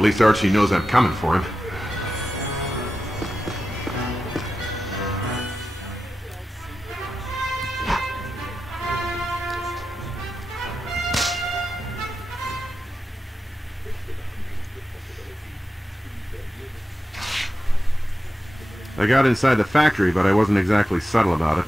At least Archie knows I'm coming for him. I got inside the factory, but I wasn't exactly subtle about it.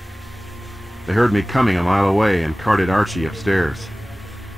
They heard me coming a mile away and carted Archie upstairs.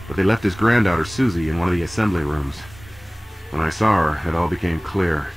But they left his granddaughter Susie in one of the assembly rooms. When I saw her, it all became clear.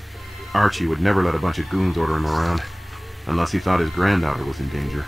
Archie would never let a bunch of goons order him around, unless he thought his granddaughter was in danger.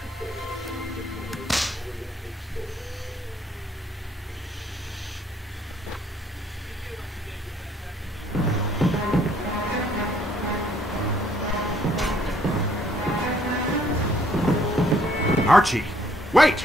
Archie! Wait!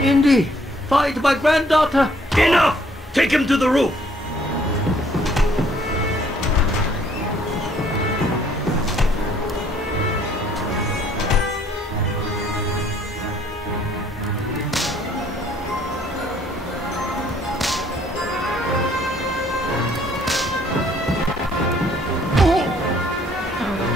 Indy, find my granddaughter. Enough! Take him to the roof!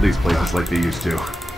These places like they used to.